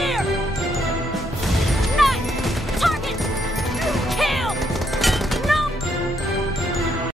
here!